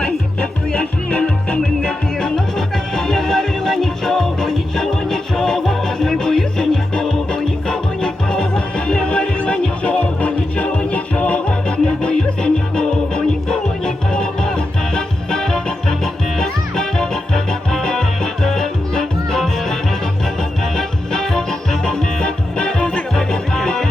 Ай, яку я жіночку, мене вірно шукай, не варила ну, нічого, нічого, нічого, не боюся нікого, нікого, нікого, не варила нічого, нічого, нічого, не боюся нікого, нікого, нікого.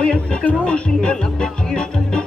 Ой, хорошенька, на плечі щось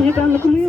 Ele tá no começo.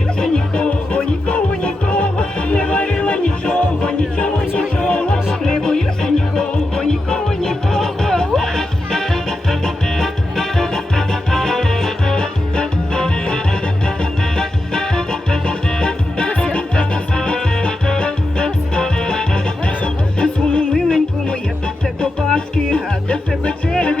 попаски, а де в тебе черві.